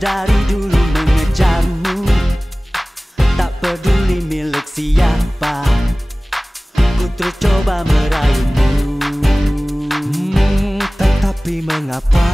dari dulu mengejarmu. Tak peduli milik siapa Ku terus coba merayumu hmm, Tetapi mengapa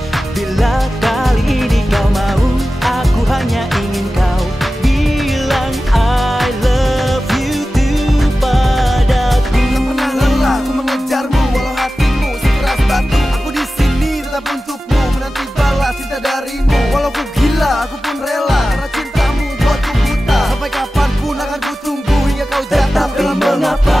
mengapa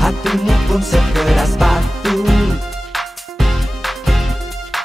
Hatimu pun sekeras batu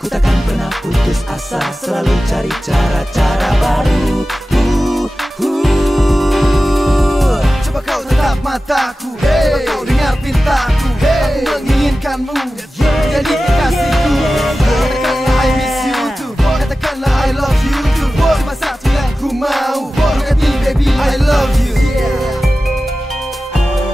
Ku takkan pernah putus asa Selalu cari cara-cara baru uh, uh. Coba kau tetap mataku hey. Coba kau dengar pintaku hey. Aku menginginkanmu yeah, Jadi kekasihku yeah, yeah, yeah. Katakanlah I miss you too Katakanlah I love you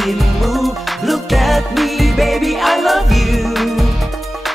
hatimu. Look at me baby I love you.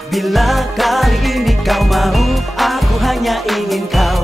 Bila kali ini kau mau Aku hanya ingin kau.